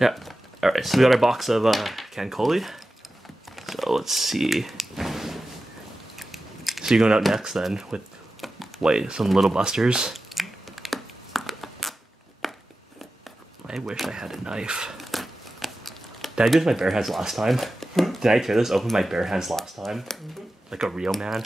Yeah. All right. So we got our box of uh, Kancolle. So let's see. So you're going out next then with wait some little busters. I wish I had a knife. Did I do this with my bare hands last time? Did I tear this open with my bare hands last time? Like a real man?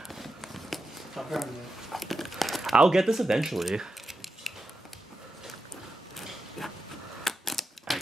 Stop grabbing it. I'll get this eventually.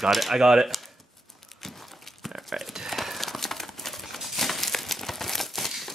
Got it, I got it. Alright.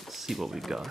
Let's see what we got.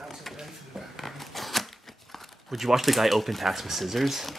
Would you watch the guy open packs with scissors?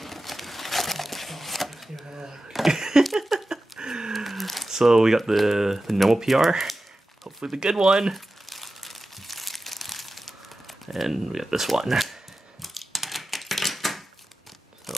So we got the, the normal PR. Hopefully the good one. And we got this one. So,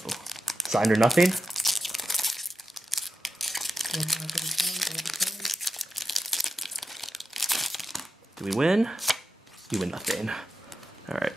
signed or nothing? Do we win? You win nothing. Alright.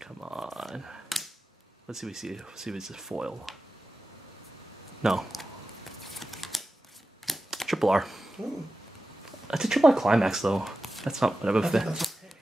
Come on. Let's see if we see, see if it's a foil. No. Triple R. That's a triple R climax though. That's not what I would I think think. that's okay.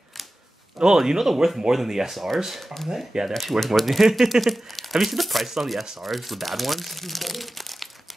Oh, you know they're worth more than the SRs? Are they? Yeah, they're actually worth more than Have you seen the prices on the SRs, the bad ones?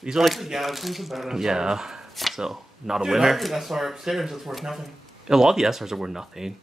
These are like Actually, yeah, I've seen some better SRs. Yeah. So not a Dude, I winner. have an SR upstairs that's worth nothing. A lot of the SRs are worth nothing.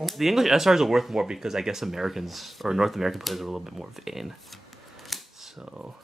Oh. The English SRs are worth more because I guess Americans or North American players are a little bit more vain. So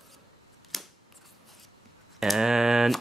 and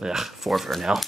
ugh, four for now.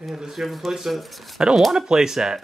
Hey, does you ever play set? I don't want a playset.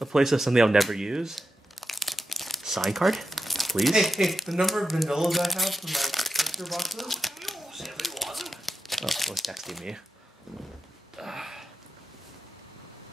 A playset something I'll never use. Sign card, please. Hey, hey, the number of vanillas I have from my extra boxes? Oh, someone's texting me.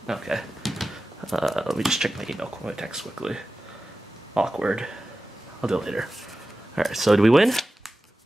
Okay. Uh, let me just check my email, my text quickly. Awkward. I'll do it later. Alright, so do we win?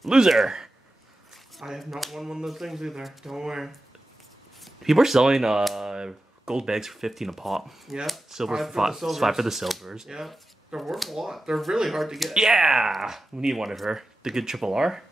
Loser! I have not won one of those things either. Don't worry. People are selling uh, gold bags for 15 a pop. Yeah. Silver Five for for five, five for the silvers. Yeah. They're worth a lot. They're really hard to get. Yeah! We need one of her. The good triple R.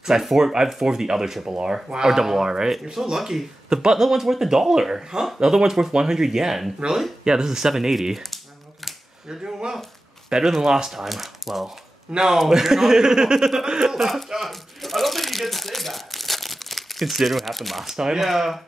Because I have four I have four of the other triple R. wow. Or double R, right? You're so lucky. The but the one's worth a dollar. Huh? The other one's worth 100 yen. Really? Yeah, this is 780. Oh, okay. You're doing well. Better than last time. Well, No, you're not doing well. Last time. I don't think you get to say that. consider what happened last time. Yeah,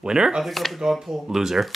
Winner? I think that's a god pull. Loser.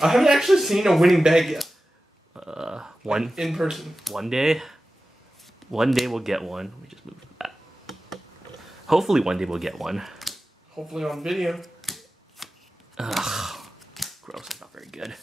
I haven't actually seen a winning bag yet Uh, one in person. one day. One day we'll get one. Let me just move that. Hopefully one day we'll get one. Hopefully on video. Ugh. Gross. It's not very good.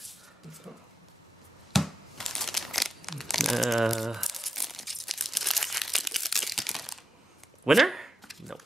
Uh, winner? Nope.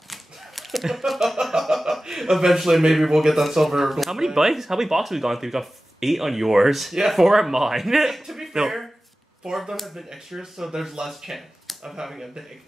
Eventually, maybe we'll get that silver. How many bikes? How many boxes we gone through? We got eight on yours. Yeah. Four on mine. To be No. fair, four of them have been extras, so there's less chance of having a bag.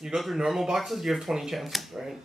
You go through normal boxes, you have 20 chances, right?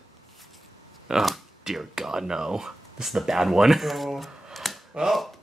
Oh dear God, no. This is the bad one. So, well,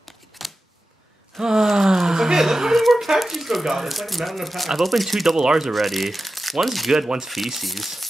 it's okay. Look how many more packs you still got. It's like a mountain of packs. I've opened two double R's already. One's good, one's feces.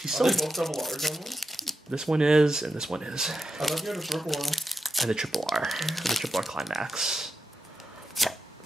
She's so. both double R's on one? This one is, and this one is, I thought you had a circle one. And the triple R, and the triple R climax.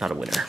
Not a winner.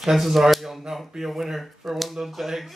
Chances are you'll not be a winner for one of those bags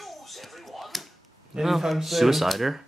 No, anytime soon. suicider.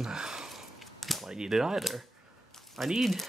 Not what I needed either. I need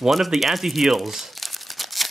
one of the anti heals.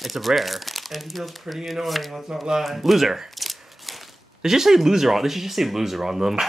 It's a rare. And he feels pretty annoying, let's not lie. Loser. They should say loser on. They should just say loser on them.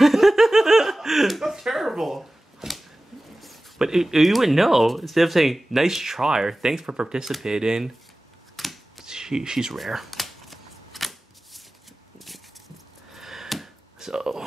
That's terrible. But it, you wouldn't know. Instead of saying nice try or thanks for participating, she she's rare. So,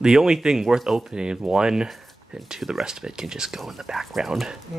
the only thing worth opening is one, and two. The rest of it can just go in the background. Yeah.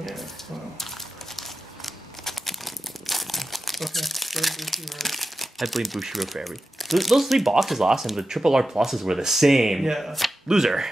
Okay, very Bushiroad. I blame Bushiroad for every. Those, those three boxes last time, the triple R pluses were the same. Yeah. Loser.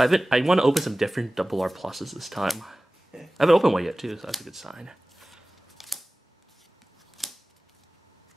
I've been, I want to open some different double R pluses this time. I haven't opened one yet too, so that's a good sign.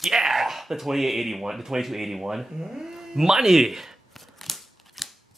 Yeah, the 2881, the 2281. Mm-hmm. Money.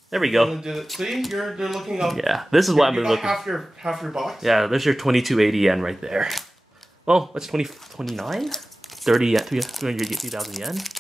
There we go. See, you're they're looking up. Yeah, this is what I've been looking. half your half your box. Yeah, there's your 2280 yen right there. Well, what's 20, 29? 30 yen, 300,000 yen? Twenty-two would be like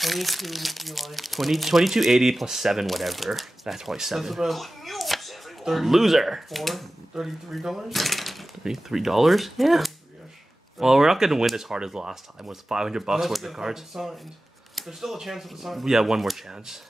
20, 2280 plus 7, whatever. That's probably That's 7. about Good news, everyone. thirty Loser. Thirty-three dollars. $33? Yeah. Well, we're not going to win as hard as last time with 500 bucks worth of cards. Signed. There's still a chance of a sign. We have one more chance.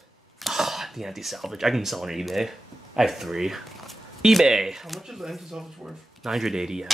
Ah, the anti-salvage. I can sell on eBay. I have three. eBay. How much is the anti-salvage worth? 980 yeah.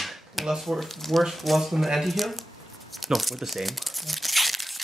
Less worth, worse, less than the anti-heal? No, we're the same.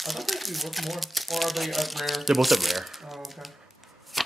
I thought they'd be worth more. Or are they at rare? They're both at rare. Oh, okay.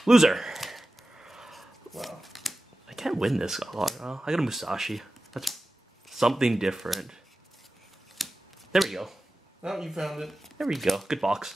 Loser. Wow. I can't win this. Oh, oh, I got a Musashi. That's something different. There we go. Now you found it. There we go. Good box.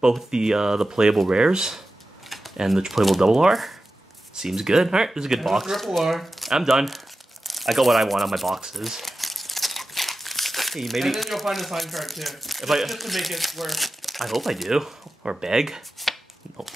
Both the uh, the playable rares and the playable double R. Seems good. All right, this is a good And box. Triple R. I'm done. I got what I want on my boxes. Hey, maybe And then you'll find a sign card too. Just, I- just to make it worth. I hope I do or beg. Nope.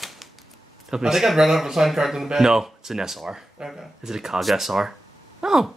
Me- I think I'd rather have a sign card than a bag. no, it's an SR. Okay. Is it a Kaga SR? Oh,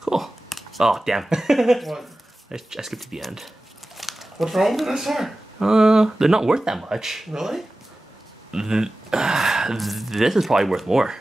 cool. Oh damn! What? I, I skipped to the end. What's wrong with an SR? Uh, they're not worth that much. Really? This is probably worth more.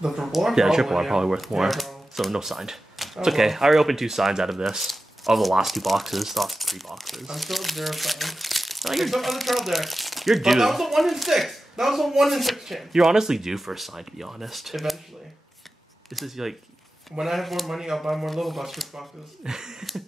The triple R? Yeah, Probably, triple R yeah. probably worth more. Yeah, probably. So no signed. Oh, It's okay. I already opened two signs out of this. Of the last two boxes, the last three boxes. I'm still at zero. Oh, There's you're, no other trail deck. you're But that was a one in six. That was a one in six chance. You're honestly due for a sign, to be honest. Eventually. This is like, When I have more money, I'll buy more Little Busters boxes.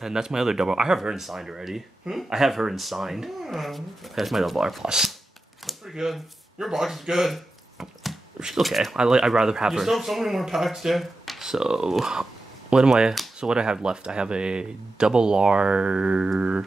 and that's my other double. I have her in signed already. Hmm? I have her in signed. Hmm, That's my double R plus. that's pretty good. Your box is good. She's okay. I like. I'd rather have You her. still have so many more packs, too. So, what am I? So what I have left? I have a double R,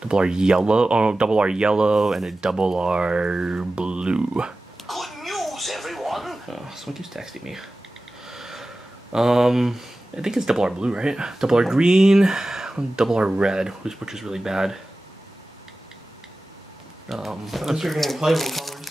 double R yellow. Oh, double R yellow and a double R blue. Good news, everyone. Oh, someone keeps texting me. Um, I think it's double R blue, right? Double R green, double R red, which which is really bad. Um, At least you're getting playable colors.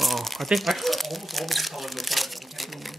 oh, I think Actually, almost all the colors are playable. okay?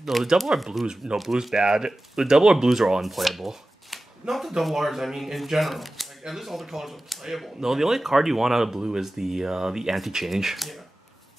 No, the double R blues. No, blue's bad. The double R blues are all unplayable. Not the double R's, I mean, in general. Like, at least all the colors are playable. No, the only card you want out of blue is the uh, the anti change. Yeah.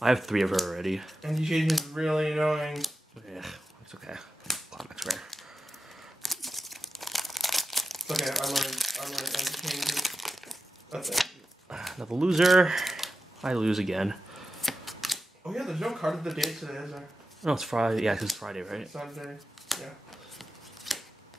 I have three of her already. And the shade is really annoying. Yeah, it's okay. Climax rare. It's okay, I learned. I learned and changes. That's it. Another loser. I lose again. Oh yeah, there's no card of the day today, is there? No, it's Friday. Yeah, it's Friday, right? Saturday. Yeah.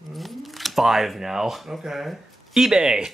Mm, Five now. okay. eBay.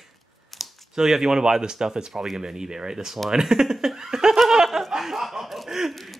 So yeah, if you want to buy this stuff, it's probably gonna be on eBay, right? This one.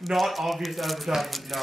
Not obvious advertisement, no.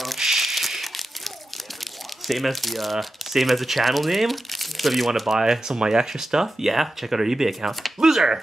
same as the uh, same as the channel name. So if you want to buy some of my extra stuff, yeah, check out our eBay account. Loser.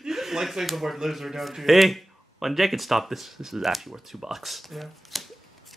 You just like saying the word loser, don't you? Hey, one day I could stop this. This is actually worth two bucks. Yeah.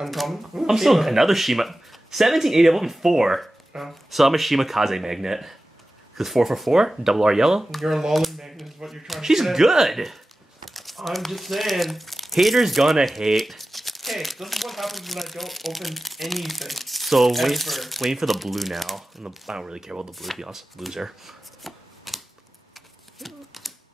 Uncommon? Ooh, I'm still another Shima. 1780, I'm four. Oh, So I'm a Shimakaze magnet. Because four for four, double R yellow. you're a lolly magnet is what you're trying She's to say. good. I'm just saying. Haters gonna hate. Hey, this is what happens when I don't open anything. So wait, waiting for the blue now. And the, I don't really care about the blue, to be honest. Loser.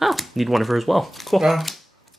Oh, need one of her as well. Cool. Uh,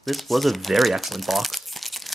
This was a very excellent box.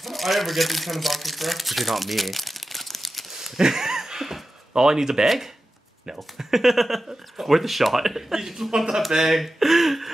how do I ever get these kind of boxes, bro? But you're not me. All I need is a bag? No. Worth a shot. You just want that bag.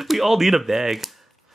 we all need a bag.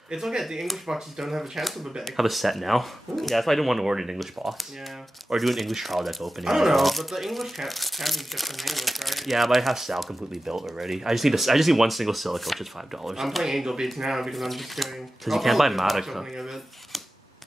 It's okay, the English boxes don't have a chance of a bag. Have a set now. Yeah, that's why I didn't want to order an English box. Yeah. Or do an English trial deck opening. I don't know, but the English cha- championship's in English, right? Yeah, but I have Sal completely built already. I just need a, I just need one single Silica, which is five dollars. I'm playing Angel Beats now because I'm just doing. Because you can't buy probably do a box Madoka. opening of it.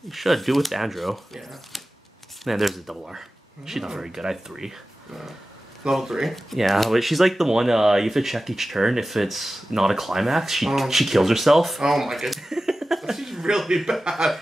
You should do it with Andro. Yeah. Man, there's a double R. She's not mm. very good. I have three. Level three. Yeah, but she's like the one uh, you have to check each turn. If it's not a climax, she Oh. she kills herself. Oh my god, She's really bad.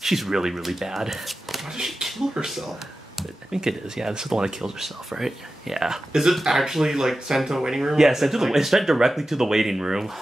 She's really, really bad. Why does she kill herself? I think it is. Yeah, this is the one that kills herself, right? Yeah. Is it actually like sent to a waiting room? Yeah, sent to the. Like, It's sent directly to the waiting room.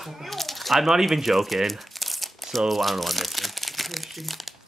I'm not even joking. So I don't know what I'm missing. Why would she,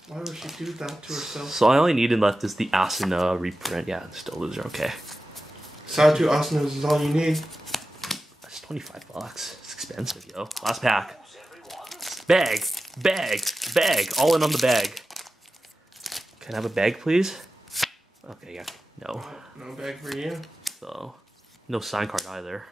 why would she do that to herself? So all I only needed left is the Asuna reprint. Yeah, still loser. Okay, Satu Asuna is all you need. that's 25 bucks. It's expensive, yo. Last pack. Bag, bag, bag. All in on the bag. Can I have a bag, please? Okay, yeah. No. No bag for you. So, no sign card either.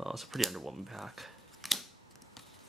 Oh, it's a pretty underwhelming pack.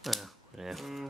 Eh, yeah. Mm,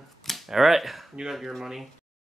All right. you got your money.